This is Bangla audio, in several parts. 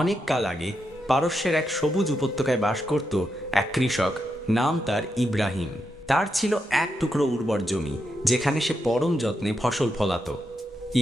অনেক কাল আগে পারস্যের এক সবুজ উপত্যকায় বাস করত এক কৃষক, নাম তার ইব্রাহিম। তার ছিল এক টুকরো উর্বর জমি, যেখানে সে পরম যত্নে ফসল ফলাতো।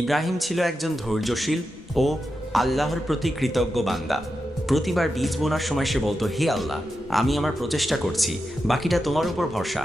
ইব্রাহিম ছিল একজন ধৈর্যশীল ও আল্লাহর প্রতি কৃতজ্ঞ বান্দা। প্রতিবার বীজ বোনার সময় সে বলতো, হে আল্লাহ, আমি আমার প্রচেষ্টা করছি, বাকিটা তোমার উপর ভরসা।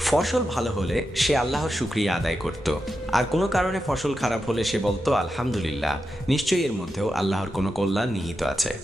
ফসল ভালো হলে সে আল্লাহর শুক্রিয়া আদায় করত। আর কোনো কারণে ফসল খারাপ হলে সে বলতো, আলহামদুলিল্লাহ, নিশ্চয়ই এর মধ্যেও আল্লাহর কোনো কল্যাণ নিহিত আছে।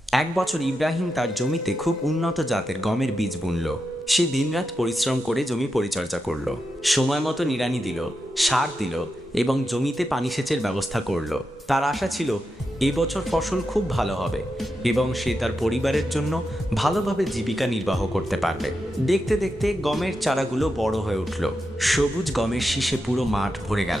এক বছর ইব্রাহিম তার জমিতে খুব উন্নত জাতের গমের বীজ বুনল। সে দিনরাত পরিশ্রম করে জমি পরিচর্যা করল। সময় মতো নিড়ানি দিল, সার দিল এবং জমিতে পানি সেচের ব্যবস্থা করল। তার আশা ছিল এবছর ফসল খুব ভালো হবে এবং সে তার পরিবারের জন্য ভালোভাবে জীবিকা নির্বাহ করতে পারবে। দেখতে দেখতে গমের চারাগুলো বড় হয়ে উঠল। সবুজ গমের শীষে পুরো মাঠ ভরে গেল।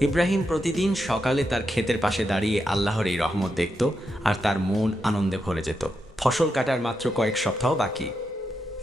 ইব্রাহিম প্রতিদিন সকালে তার ক্ষেতের পাশে দাঁড়িয়ে আল্লাহর এই রহমত দেখত আর তার মন আনন্দে ভরে যেত। ফসল কাটার মাত্র কয়েক সপ্তাহ বাকি।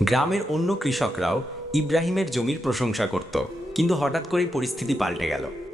গ্রামের অন্য কৃষকরাও ইব্রাহিমের জমির প্রশংসা করত। কিন্তু হঠাৎ করেই পরিস্থিতি পাল্টে গেল।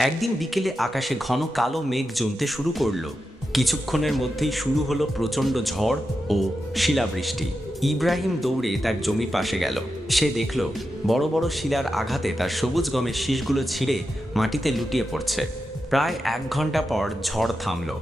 একদিন বিকেলে আকাশে ঘন কালো মেঘ জমতে শুরু করল। কিছুক্ষণের মধ্যেই শুরু হলো প্রচণ্ড ঝড় ও শিলাবৃষ্টি। ইব্রাহিম দৌড়ে তার জমি পাশে গেল। সে দেখল বড় বড় শিলার আঘাতে তার সবুজ গমের শীষগুলো ছিঁড়ে মাটিতে লুটিয়ে পড়ছে। প্রায় এক ঘণ্টা পর ঝড় থামল।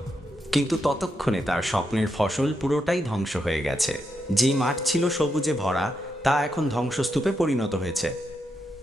কিন্তু ততক্ষণে তার স্বপ্নের ফসল পুরোটাই ধ্বংস হয়ে গেছে। যে মাঠ ছিল সবুজে ভরা, তা এখন ধ্বংসস্তূপে পরিণত হয়েছে।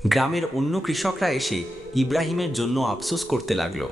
গ্রামের অন্য কৃষকরা এসে ইব্রাহিমের জন্য আফসোস করতে লাগল।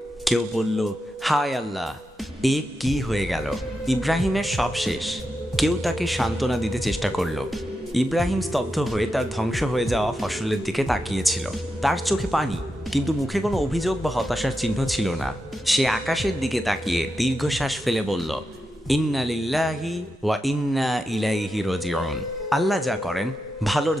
কেউ বলল, হায় আল্লাহ, এ কি হয়ে গেল? ইব্রাহিমের সব শেষ। কেউ তাকে সান্ত্বনা দিতে চেষ্টা করল। ইব্রাহিম স্তব্ধ হয়ে তার ধ্বংস হয়ে যাওয়া ফসলের দিকে তাকিয়েছিল। তার চোখে পানি, কিন্তু মুখে কোনো অভিযোগ বা হতাশার চিহ্ন ছিল না। সে আকাশের দিকে তাকিয়ে দীর্ঘশ্বাস ফেলে বলল, ইন্না লিল্লাহি ওয়া ইন্না ইলাইহি রাজিউন। আল্লাহ যা করেন ভালোর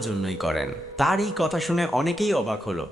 জন্যই করেন। তার এই কথা শুনে অনেকেই অবাক হলো।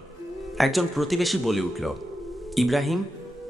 একজন প্রতিবেশী বলে উঠল, ইব্রাহিম,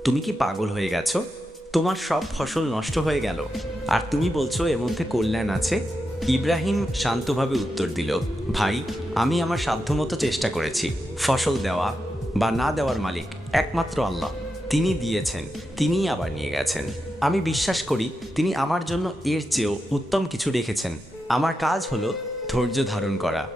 তুমি কি পাগল হয়ে গেছো? তোমার সব ফসল নষ্ট হয়ে গেল। আর তুমি বলছো এর মধ্যে কল্যাণ আছে? ইব্রাহিম শান্তভাবে উত্তর দিল, ভাই, আমি আমার সাধ্যমতো চেষ্টা করেছি। ফসল দেওয়া বা না দেওয়ার মালিক একমাত্র আল্লাহ। তিনি দিয়েছেন, তিনিই আবার নিয়ে গেছেন। আমি বিশ্বাস করি তিনি আমার জন্য এর চেয়েও উত্তম কিছু রেখেছেন। আমার কাজ হলো ধৈর্য ধারণ করা।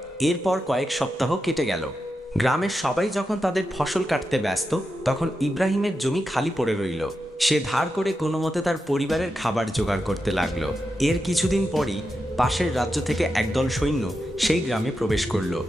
এরপর কয়েক সপ্তাহ কেটে গেল। গ্রামের সবাই যখন তাদের ফসল কাটতে ব্যস্ত, তখন ইব্রাহিমের জমি খালি পড়ে রইল। সে ধার করে কোনো মতে তার পরিবারের খাবার জোগাড় করতে লাগল। এর কিছুদিন পরই পাশের রাজ্য থেকে একদল সৈন্য সেই গ্রামে প্রবেশ করল।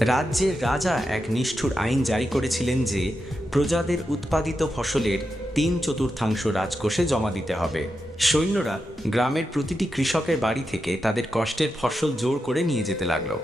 রাজ্যের রাজা এক নিষ্ঠুর আইন জারি করেছিলেন যে প্রজাদের উৎপাদিত ফসলের তিন চতুর্থাংশ রাজকোষে জমা দিতে হবে। সৈন্যরা গ্রামের প্রতিটি কৃষকের বাড়ি থেকে তাদের কষ্টের ফসল জোর করে নিয়ে যেতে লাগল।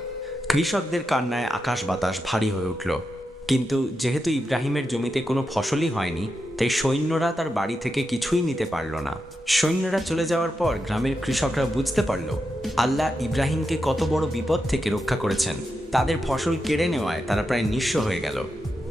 কৃষকদের কান্নায় আকাশ বাতাস ভারী হয়ে উঠল। কিন্তু যেহেতু ইব্রাহিমের জমিতে কোনো ফসলই হয়নি, তাই সৈন্যরা তার বাড়ি থেকে কিছুই নিতে পারল না। সৈন্যরা চলে যাওয়ার পর গ্রামের কৃষকরা বুঝতে পারল, আল্লাহ ইব্রাহিমকে কত বড় বিপদ থেকে রক্ষা করেছেন। তাদের ফসল কেড়ে নেওয়ায় তারা প্রায় নিঃস্ব হয়ে গেল।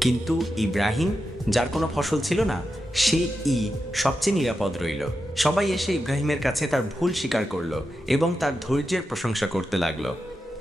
কিন্তু ইব্রাহিম, যার কোনো ফসল ছিল না সে ই সবচেয়ে নিরাপদ রইল। সবাই এসে ইব্রাহিমের কাছে তার ভুল স্বীকার করল এবং তার ধৈর্যের প্রশংসা করতে লাগল।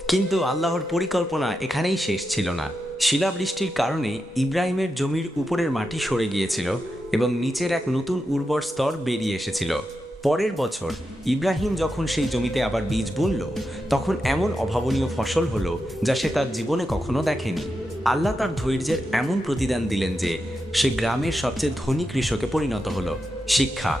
কিন্তু আল্লাহর পরিকল্পনা এখানেই শেষ ছিল না। শিলাবৃষ্টির কারণে ইব্রাহিমের জমির উপরের মাটি সরে গিয়েছিল এবং নিচের এক নতুন উর্বর স্তর বেরিয়ে এসেছিল। পরের বছর ইব্রাহিম যখন সেই জমিতে আবার বীজ বুনল, তখন এমন অভাবনীয় ফসল হলো যা সে তার জীবনে কখনো দেখেনি। আল্লাহ তার ধৈর্যের এমন প্রতিদান দিলেন যে সে গ্রামের সবচেয়ে ধনী কৃষকে পরিণত হলো। শিক্ষা,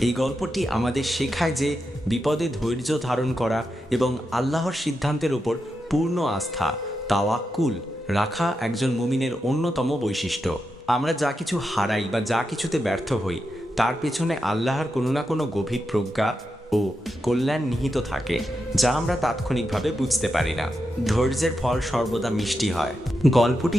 এই গল্পটি আমাদের শেখায় যে বিপদে ধৈর্য ধারণ করা এবং আল্লাহর সিদ্ধান্তের উপর পূর্ণ আস্থা, তাওয়াক্কুল রাখা একজন মুমিনের অন্যতম বৈশিষ্ট্য। আমরা যা কিছু হারাই বা যা কিছুতে ব্যর্থ হই, তার পেছনে আল্লাহর কোনো না কোনো গভীর প্রজ্ঞা ও কল্যাণ নিহিত থাকে, যা আমরা তাৎক্ষণিকভাবে বুঝতে পারি না। ধৈর্যের ফল সর্বদা মিষ্টি হয়। গল্পটি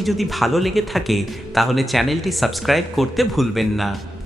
যদি ভালো লেগে থাকে, তাহলে চ্যানেলটি সাবস্ক্রাইব করতে ভুলবেন না।